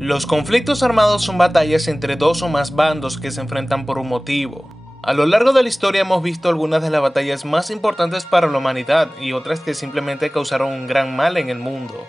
Los conflictos armados son batallas entre dos o más bandos que se enfrentan por un motivo. A lo largo de la historia hemos visto algunas de las batallas más importantes para la humanidad y otras que simplemente causaron un gran mal en el mundo.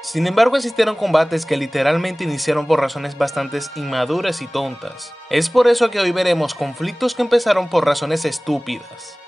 Sin embargo, existieron combates que literalmente iniciaron por razones bastante inmaduras y tontas. Es por eso que hoy veremos conflictos que empezaron por razones estúpidas.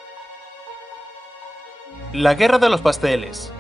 La Guerra de los Pasteles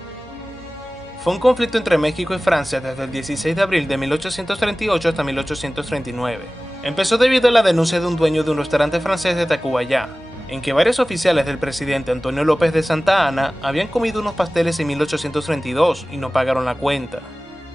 fue un conflicto entre México y Francia desde el 16 de abril de 1838 hasta 1839. Empezó debido a la denuncia de un dueño de un restaurante francés de Tacubaya, en que varios oficiales del presidente Antonio López de Santa Ana habían comido unos pasteles en 1832 y no pagaron la cuenta,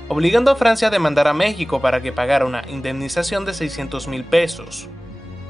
obligando a Francia a demandar a México para que pagara una indemnización de 600 mil pesos,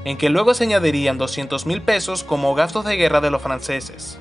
en que luego se añadirían 200 mil pesos como gastos de guerra de los franceses.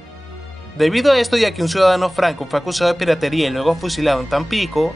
Debido a esto y a que un ciudadano franco fue acusado de piratería y luego fusilado en Tampico,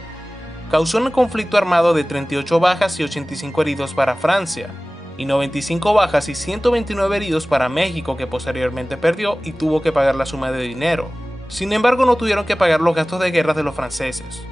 causó un conflicto armado de 38 bajas y 85 heridos para Francia, y 95 bajas y 129 heridos para México que posteriormente perdió y tuvo que pagar la suma de dinero. Sin embargo no tuvieron que pagar los gastos de guerra de los franceses.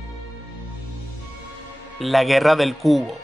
La Guerra del Cubo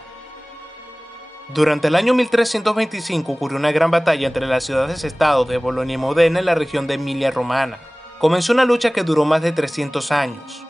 durante el año 1325 ocurrió una gran batalla entre las ciudades-estado de Bolonia y Modena en la región de Emilia-Romana comenzó una lucha que duró más de 300 años,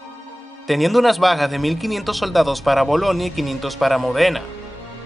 teniendo unas bajas de 1500 soldados para Bolonia y 500 para Modena.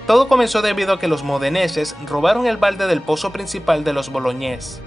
Todo comenzó debido a que los modeneses robaron el balde del pozo principal de los boloñés.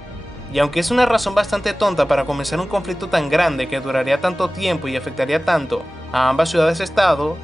Y aunque es una razón bastante tonta para comenzar un conflicto tan grande que duraría tanto tiempo y afectaría tanto a ambas ciudades-estado,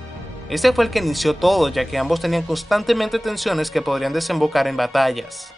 este fue el que inició todo ya que ambos tenían constantemente tensiones que podrían desembocar en batallas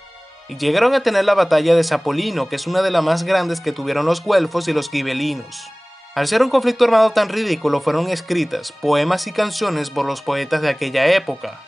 y llegaron a tener la batalla de Sapolino, que es una de las más grandes que tuvieron los guelfos y los gibelinos. Al ser un conflicto armado tan ridículo, fueron escritas poemas y canciones por los poetas de aquella época.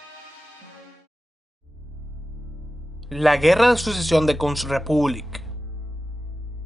La Guerra de Sucesión de Republic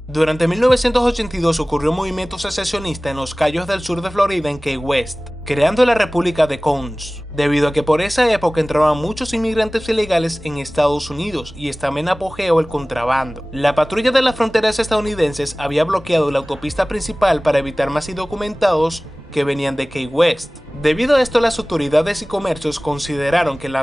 Durante 1982 ocurrió un movimiento secesionista en los Cayos del sur de Florida en Key West, creando la República de Cons, debido a que por esa época entraban muchos inmigrantes ilegales en Estados Unidos y estaba en apogeo el contrabando. La patrulla de las fronteras estadounidenses había bloqueado la autopista principal para evitar más indocumentados que venían de Key West. Debido a esto, las autoridades y comercios consideraron que la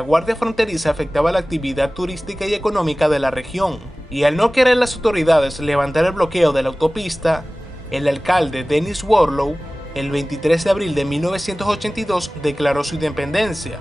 guardia fronteriza afectaba la actividad turística y económica de la región, y al no querer las autoridades levantar el bloqueo de la autopista, el alcalde Dennis Warlow el 23 de abril de 1982 declaró su independencia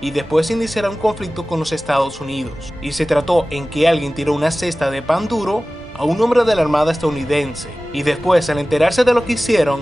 y después iniciará un conflicto con los Estados Unidos. Y se trató en que alguien tiró una cesta de pan duro a un hombre de la Armada estadounidense. Y después, al enterarse de lo que hicieron,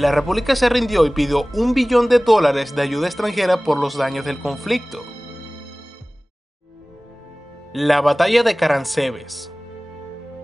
la República se rindió y pidió un billón de dólares de ayuda extranjera por los daños del conflicto. La batalla de Caransebes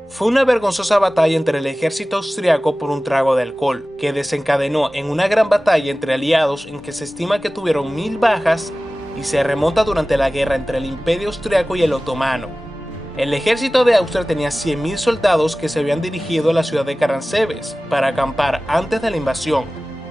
fue una vergonzosa batalla entre el ejército austriaco por un trago de alcohol, que desencadenó en una gran batalla entre aliados en que se estima que tuvieron mil bajas y se remonta durante la guerra entre el imperio austriaco y el otomano. El ejército de Austria tenía 100.000 soldados que se habían dirigido a la ciudad de Caransebes para acampar antes de la invasión.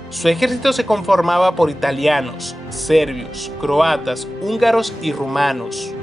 Su ejército se conformaba por italianos, serbios, croatas, húngaros y rumanos.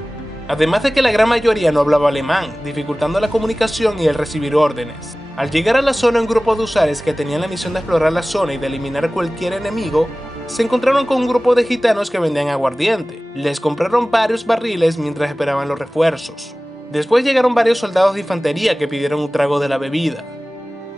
Además de que la gran mayoría no hablaba alemán, dificultando la comunicación y el recibir órdenes. Al llegar a la zona un grupo de usuarios que tenían la misión de explorar la zona y de eliminar cualquier enemigo, se encontraron con un grupo de gitanos que vendían aguardiente. Les compraron varios barriles mientras esperaban los refuerzos. Después llegaron varios soldados de infantería que pidieron un trago de la bebida.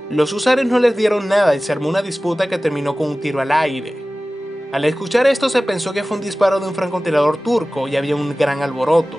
Los usuarios no les dieron nada y se armó una disputa que terminó con un tiro al aire. Al escuchar esto se pensó que fue un disparo de un francotirador turco y había un gran alboroto.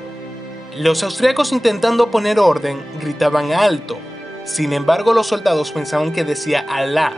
Los austriacos intentando poner orden gritaban alto, sin embargo los soldados pensaban que decía Alá,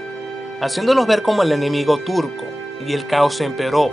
haciéndolos ver como el enemigo turco, y el caos se empeoró.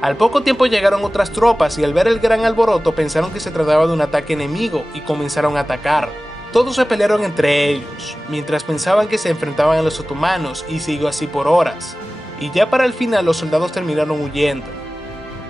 Al poco tiempo llegaron otras tropas y al ver el gran alboroto pensaron que se trataba de un ataque enemigo y comenzaron a atacar. Todos se pelearon entre ellos, mientras pensaban que se enfrentaban a los otomanos y siguió así por horas. Y ya para el final los soldados terminaron huyendo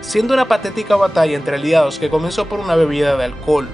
siendo una patética batalla entre aliados que comenzó por una bebida de alcohol.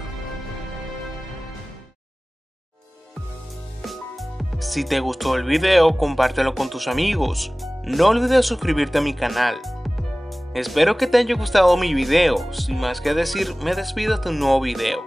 Si te gustó el video, compártelo con tus amigos. No olvides suscribirte a mi canal. Espero que te haya gustado mi video. Sin más que decir, me despido hasta un nuevo video.